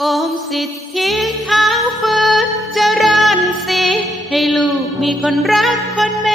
โอมสิทธิเท้าฟื้นเจริญสีให้ลูกมีคนรักคนเม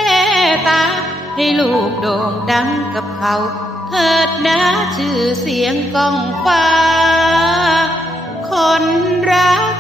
ตตา ให้ลูกโด่งดังกับเขา เถิดนะชื่อเสียงก้องฟ้า คนรัก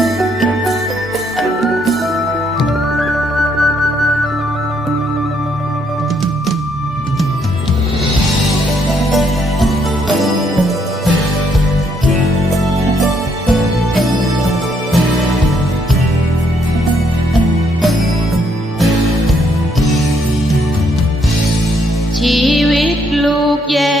ชีวิตลูกแย่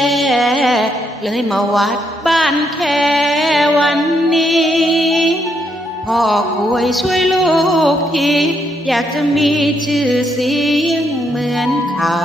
เลยมาวัดบ้านแค่วันนี้ พ่อป่วยช่วยลูกที อยากจะมีชื่อเสียงเหมือนเขา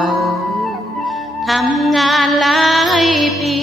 ทำงานหลายปี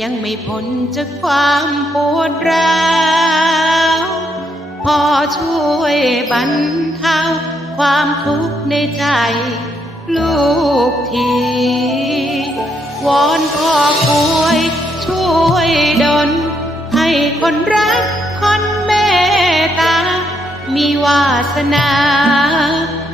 ยังไม่พ้นจากความปวดร้าวพ่อช่วยบรรเทาความทุกข์ในใจ ลูกทีวอนพ่อป่วยช่วยดลให้คนรักคนเมตตา มีวาสนา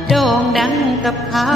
โด่งดังกับเขา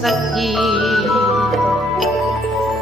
สักที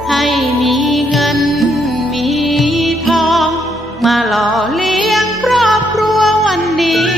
ให้มีเงินมีทอง มาหล่อเลี้ยงครอบครัววันนี้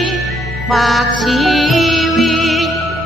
ฝากชีวิ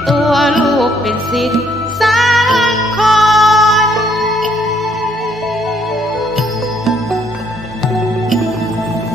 ตัวลูกเป็นสิทธิ์สักคน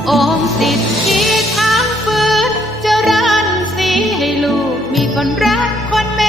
โอมสิทธิทางฝืนเจริญสีให้ลูกมีคนรักคนเม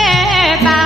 ตตา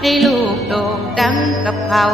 ให้ลูกโด่งดังกับเขา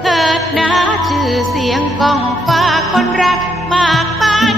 เถิดนะชื่อเสียงกองฟ้าคนรักมากมาย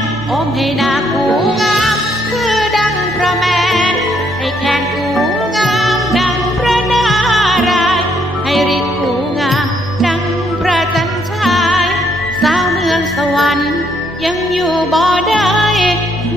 องสวรรค์ยังอยู่บ่ได้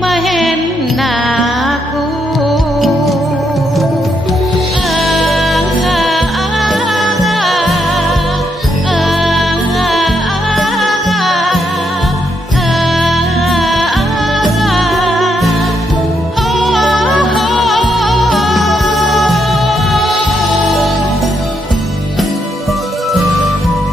มื่เห็นหน้า